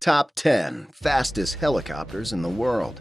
Top 10 Fastest Helicopters in the World.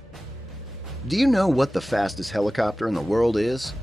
Do you know what the fastest helicopter in the world is?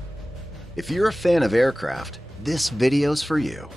If you're a fan of aircraft, this video's for you.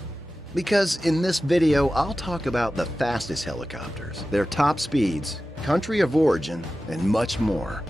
Because in this video, I'll talk about the fastest helicopters, their top speeds, country of origin, and much more.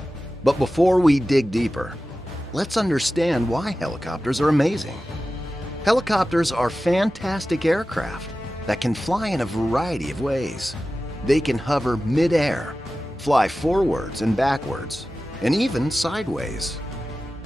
But before we dig deeper, let's understand why helicopters are amazing. Helicopters are fantastic aircraft that can fly in a variety of ways. They can hover mid-air, fly forwards and backwards, and even sideways.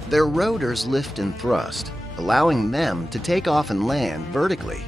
Their rotors lift and thrust, allowing them to take off and land vertically.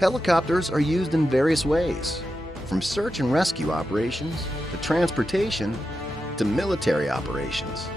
Helicopters are used in various ways, from search and rescue operations to transportation to military operations.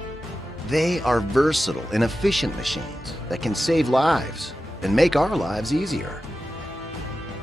They are versatile and efficient machines that can save lives and make our lives easier.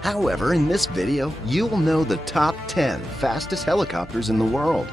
However, in this video, you will know the top 10 fastest helicopters in the world.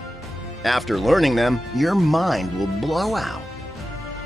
After learning them, your mind will blow out.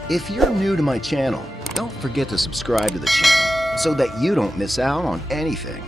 If you're new to my channel, don't forget to subscribe to the channel so that you don't miss out on anything.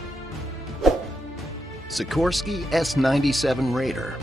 Sikorsky S-97 Raider,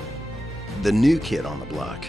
the new kid on the block.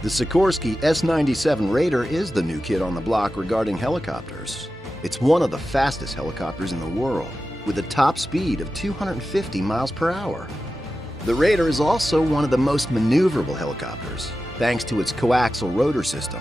The Sikorsky S-97 Raider is the new kid on the block regarding helicopters. It's one of the fastest helicopters in the world, with a top speed of 250 miles per hour. The Raider is also one of the most maneuverable helicopters, thanks to its coaxial rotor system.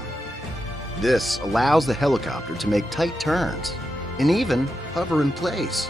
This allows the helicopter to make tight turns and even hover in place.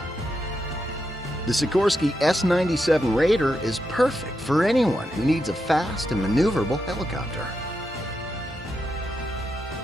The Sikorsky S-97 Raider is perfect for anyone who needs a fast and maneuverable helicopter.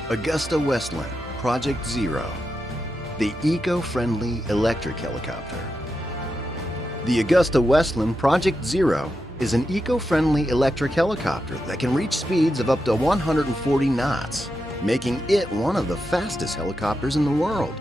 AgustaWestland Project Zero the eco-friendly electric helicopter. The AgustaWestland Project Zero is an eco-friendly electric helicopter that can reach speeds of up to 140 knots, making it one of the fastest helicopters in the world.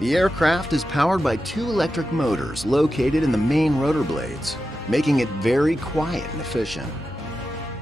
The aircraft is powered by two electric motors located in the main rotor blades, making it very quiet and efficient.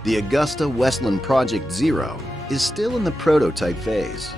The AgustaWestland Project Zero is still in the prototype phase,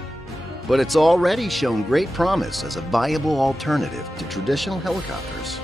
but it's already shown great promise as a viable alternative to traditional helicopters.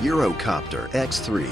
Eurocopter X3,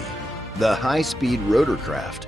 the high-speed rotorcraft.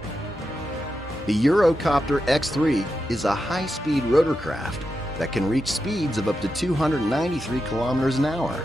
The Eurocopter X3 is a high-speed rotorcraft that can reach speeds of up to 293 kilometers an hour.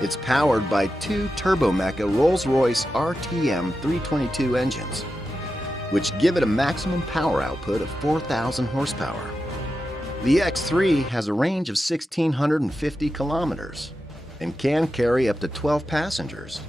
It's powered by two Turbomeca Rolls-Royce RTM 322 engines, which give it a maximum power output of 4,000 horsepower. The X3 has a range of 1,650 kilometers and can carry up to 12 passengers.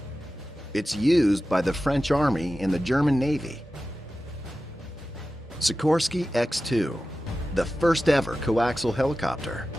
It's used by the French Army and the German Navy. Sikorsky X2, the first ever coaxial helicopter.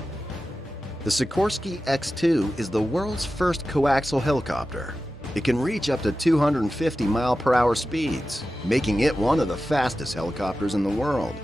The Sikorsky X2 is the world's first coaxial helicopter. It can reach up to 250 mile per hour speeds, making it one of the fastest helicopters in the world.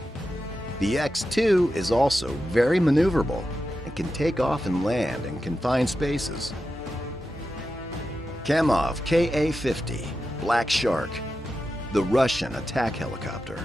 The X2 is also very maneuverable and can take off and land in confined spaces. Kamov Ka-50 Black Shark, the Russian attack helicopter.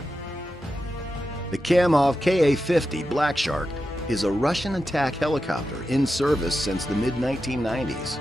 The Kamov Ka-50 Black Shark is a Russian attack helicopter in service since the mid-1990s.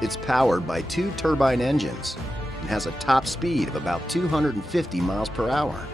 It's powered by two turbine engines and has a top speed of about 250 miles per hour.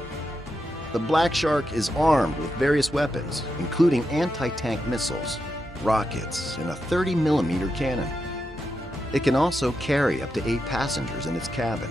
The Black Shark is armed with various weapons, including anti-tank missiles, rockets, and a 30mm cannon. It can also carry up to eight passengers in its cabin.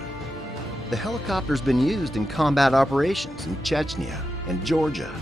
The helicopter's been used in combat operations in Chechnya and Georgia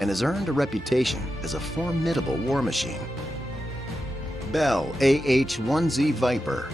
and has earned a reputation as a formidable war machine. Bell AH-1Z Viper,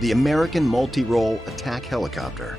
the American multi-role attack helicopter.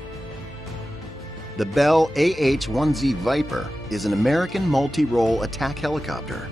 The Bell AH-1Z Viper is an American multi-role attack helicopter.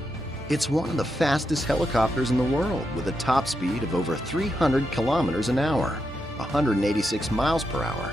It's one of the fastest helicopters in the world with a top speed of over 300 kilometers an hour, 186 miles per hour.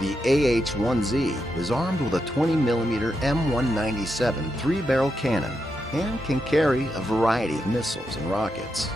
The AH-1Z is armed with a 20mm M197 three-barrel cannon and can carry a variety of missiles and rockets.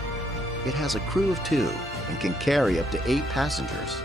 It has a crew of two and can carry up to eight passengers.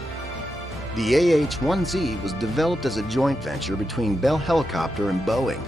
The AH-1Z was developed as a joint venture between Bell Helicopter and Boeing.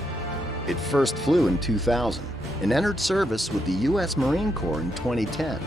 It first flew in 2000 and entered service with the U.S. Marine Corps in 2010.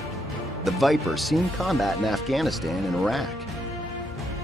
the Viper seen combat in Afghanistan and Iraq.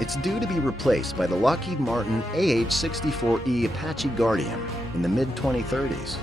It's due to be replaced by the Lockheed Martin AH-64E Apache Guardian in the mid-2030s.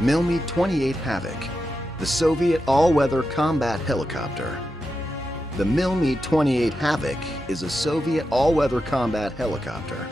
Mil Mi-28 Havoc, the Soviet all-weather combat helicopter. The Mil Mi-28 Havoc is a Soviet all-weather combat helicopter.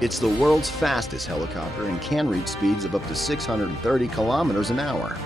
It's the world's fastest helicopter and can reach speeds of up to 630 kilometers an hour.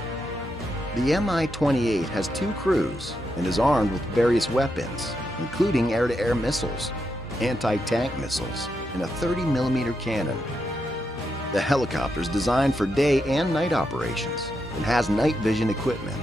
The Mi-28 has two crews and is armed with various weapons, including air-to-air missiles, anti-tank missiles, and a 30mm cannon. The helicopter is designed for day and night operations and has night vision equipment.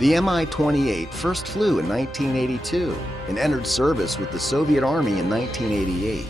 The Mi-28 first flew in 1982 and entered service with the Soviet Army in 1988.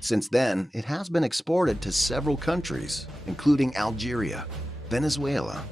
Since then, it has been exported to several countries, including Algeria, Venezuela,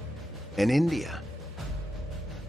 and India.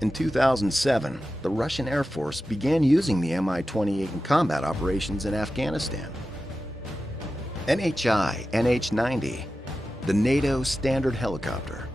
In 2007, the Russian Air Force began using the Mi-28 in combat operations in Afghanistan. NHI NH-90, the NATO standard helicopter.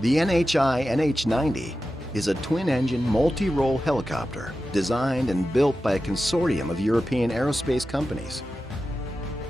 The NHI NH-90 is a twin-engine multi-role helicopter designed and built by a consortium of European aerospace companies.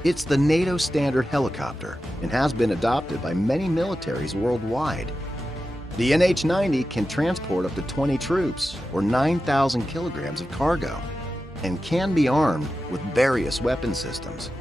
It's the NATO standard helicopter and has been adopted by many militaries worldwide the NH-90 can transport up to 20 troops or 9,000 kilograms of cargo and can be armed with various weapon systems.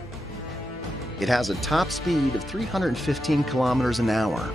It has a top speed of 315 kilometers an hour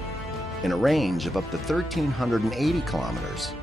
and a range of up to 1,380 kilometers.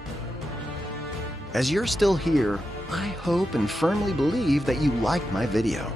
As you're still here, I hope and firmly believe that you like my video.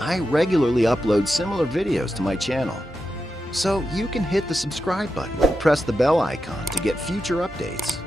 I regularly upload similar videos to my channel so you can hit the subscribe button and press the bell icon to get future updates.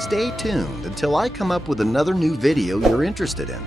Stay tuned until I come up with another new video you're interested in.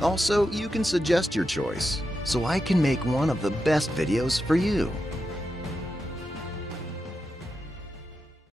Also, you can suggest your choice, so I can make one of the best videos for you.